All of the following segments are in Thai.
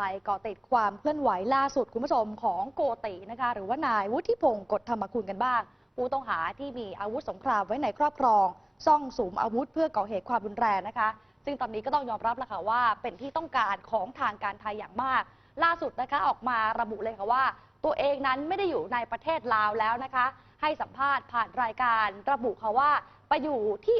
ไปเกาะติดความเคลื่อนไหวล่าสุดคุณผู้ชมของโกตินะคะ หรือว่านายวุฒิพงศ์กฎธรรมคุณกันบ้าง ผู้ต้องหาที่มีอาวุธสงครามไว้ในครอบครอง ซ่องสุมอาวุธเพื่อก่อเหตุความรุนแรงนะคะ ซึ่งตอนนี้ก็ต้องยอมรับแล้วค่ะว่าเป็นที่ต้องการของทางการไทยอย่างมาก ล่าสุดนะคะออกมาระบุเลยค่ะว่า ตัวเองนั้นไม่ได้อยู่ในประเทศลาวแล้วนะคะ ให้สัมภาษณ์ผ่านรายการระบุค่ะว่าไปอยู่ที่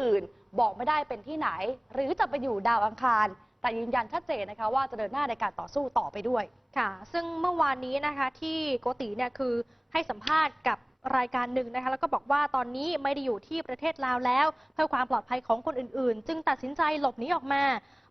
อื่นบอกไม่ได้เป็นที่ไหน หรือจะไปอยู่ดาวอังคาร แต่ยืนยันชัดเจนนะคะว่าจะเดินหน้าในการต่อสู้ต่อไปด้วย ค่ะ ซึ่งเมื่อวานนี้นะคะที่โกติเนี่ยคือให้สัมภาษณ์กับรายการหนึ่งนะคะแล้วก็บอกว่าตอนนี้ไม่ได้อยู่ที่ประเทศลาวแล้ว เพื่อความปลอดภัยของคนอื่นๆ จึงตัดสินใจหลบหนีออกมา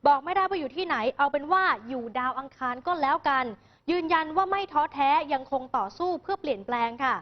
บอกไม่ได้ว่าอยู่ที่ไหน เอาเป็นว่าอยู่ดาวอังคารก็แล้วกัน ยืนยันว่าไม่ท้อแท้ยังคงต่อสู้เพื่อเปลี่ยนแปลงค่ะ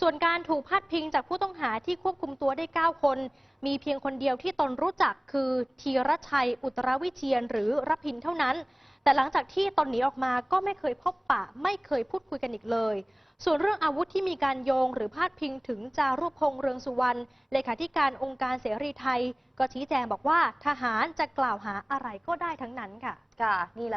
ส่วนการถูกพาดพิงจากผู้ต้องหาที่ควบคุมตัวได้ 9 คน มีเพียงคนเดียวที่ตนรู้จักคือธีรชัย อุตรวิเชียน หรือรพินเท่านั้น แต่หลังจากที่ตนหนีออกมาก็ไม่เคยพบปะ ไม่เคยพูดคุยกันอีกเลย ส่วนเรื่องอาวุธที่มีการโยง หรือพาดพิงถึงจารุพงษ์เรืองสุวรรณเลขาธิการองค์การเสรีไทย ก็ชี้แจงบอกว่าทหารจะกล่าวหาอะไรก็ได้ทั้งนั้นค่ะ ค่ะ นี่แหล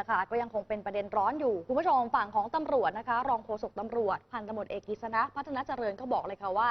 ะค่ะ ก็ยังคงเป็นประเด็นร้อนอยู่ คุณผู้ชมฝั่งของตำรวจนะคะ รองโฆษกตำรวจ พันตำรวจเอกกิษณะพัฒนาเจริญก็บอกเลยค่ะว่า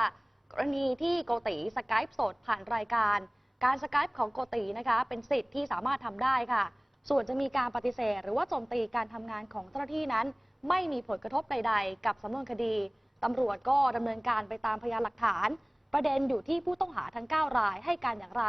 กรณีที่โกติสกายสดผ่านรายการ การสกายของโกตินะคะ เป็นสิทธิ์ที่สามารถทำได้ค่ะ ส่วนจะมีการปฏิเสธ หรือว่าโจมตีการทำงานของเจ้าหน้าที่นั้น ไม่มีผลกระทบใด ๆ กับสำนวนคดีตำรวจก็ดำเนินการไปตามพยานหลักฐาน ประเด็นอยู่ที่ผู้ต้องหาทั้ง 9 รายให้การอย่างไร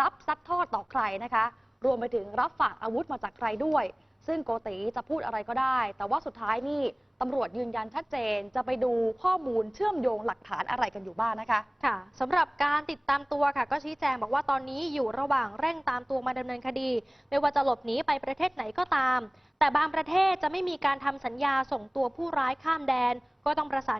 รับซัดทอดต่อใครนะคะ รวมไปถึงรับฝากอาวุธมาจากใครด้วย ซึ่งโกติจะพูดอะไรก็ได้ แต่ว่าสุดท้ายนี่ตำรวจยืนยันชัดเจน จะไปดูข้อมูลเชื่อมโยงหลักฐานอะไรกันอยู่บ้างนะคะค่ะสำหรับการติดตามตัวค่ะ ก็ชี้แจงบอกว่าตอนนี้อยู่ระหว่างเร่งตามตัวมาดำเนินคดี ไม่ว่าจะหลบหนีไปประเทศไหนก็ตาม แต่บางประเทศจะไม่มีการทำสัญญาส่งตัวผู้ร้ายข้ามแดน ก็ต้องประสา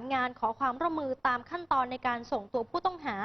นงานขอความร่วมมือตามขั้นตอนในการส่งตัวผู้ต้องหา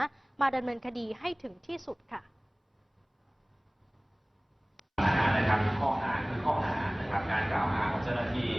มาดำเนินคดีให้ถึงที่สุดค่ะ นะครับข้อหาคือข้อหานะครับการกล่าวหาของเจ้าหน้าที่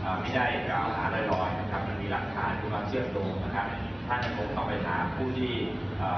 เอ่อ ไม่ได้กล่าวหาลอยๆนะครับมันมีหลักฐานมีความเชื่อมโยงนะครับท่านคงต้องไปถามผู้ที่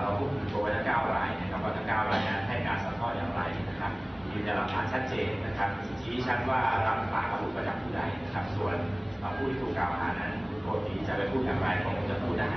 เราพูดถึงตัวทั้งเก้ารายนะครับว่าทั้งเก้ารายนั้นให้การสัมภาษณ์อย่างไรนะครับยืนยันหลักฐานชัดเจนนะครับชี้ชัดว่ารับฝากอาวุธมาจากผู้ใดนะครับส่วนผู้ที่ถูกกล่าวหานั้นคุณโกติจะไปพูดอย่างไรก็คงจะพูดได้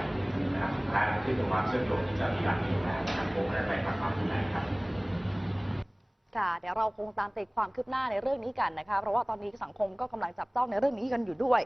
นะครับสุดท้ายมันขึ้นกับความเชื่อมโยงที่จะมีหลักมีอยู่แล้วนะครับคงไม่ได้ไปปักปำที่ไหนครับ ค่ะเดี๋ยวเราคงตามติดความคืบหน้าในเรื่องนี้กันนะคะ เพราะว่าตอนนี้สังคมก็กำลังจับจ้องในเรื่องนี้กันอยู่ด้วย